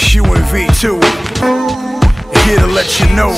V2, here to let you know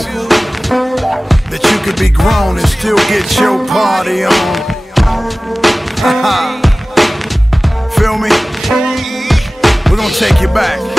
that you could be grown and still get your party on. Feel me? We're gonna take you back.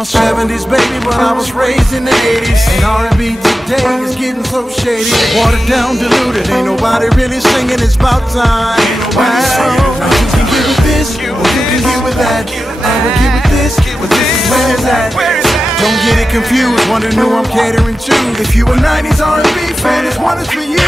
I'm a 70s baby, but I was raised in the 80s. And R&B today is getting so shady. Watered down, diluted, ain't nobody really singing. It's about time. Wow. You can get with this, or you can get with that. I will get with this, but this is where it's at. Don't get it confused, wondering who I'm catering to. If you a 90s R&B fan, this one is for you.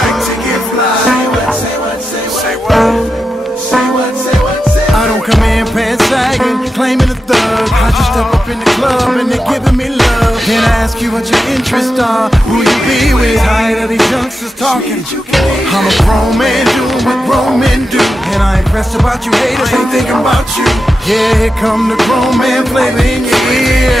Pants sagging, claiming a thug. I just step up in the club and they're giving me love. Can I ask you what your interests are? Who you be with? Tired of these youngsters talking. I'm a grown man doing what grown men do. And I ain't pressed about you haters, ain't thinking about you. Yeah, here come the grown man flavor in your ear.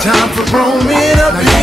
Time for grown men up here.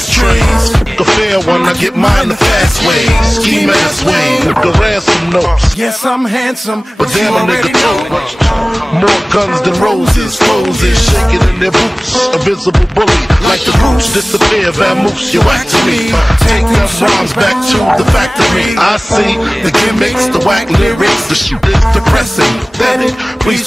Butt than ashtrays. The fair one, I get mine the fast way. Ski mask way, with the ransom notes. Yes, I'm handsome, But but damn a already nigga know. tote. More guns than roses, roses shaking in their boots. A visible bully, like the roots disappear, vamoose, you whack to me. Take them rhymes back to the factory. I see the gimmicks, the whack lyrics, the shit is depressing. Pathetic, please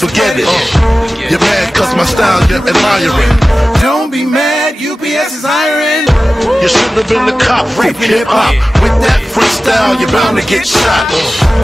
forget it. You're mad cause my style you're admiring. Don't be mad, UPS is hiring. You shouldn't have been the cop, rape hip hop. With that freestyle, you're bound to get shot.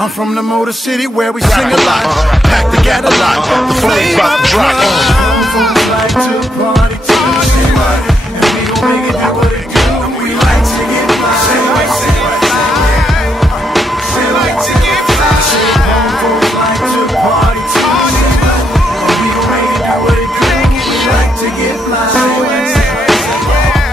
I'm from the Motor City where we sing a lot. Uh-huh. Pack the gat a lot, the flames about to drop. Grown folks like to party too.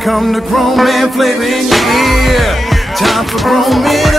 Come the grown man flavor in your ear. Time for grown men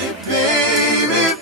baby.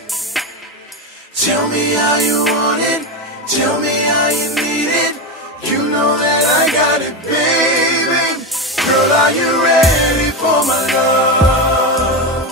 Tell me how you want it. Tell me how you need it. You know that I got it, baby. Girl, are you ready for my love?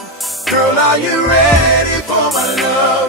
Girl, are you ready for my love,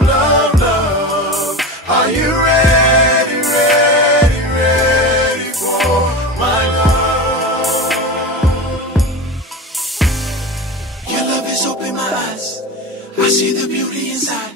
I see the beauty inside.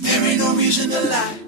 There ain't no reason to lie.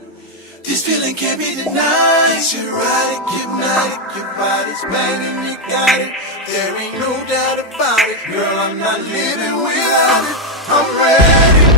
This feeling can't be denied. It's erotic, hypnotic, your body's banging, you got it. There ain't no doubt about it, girl. I'm not living without it. I'm ready.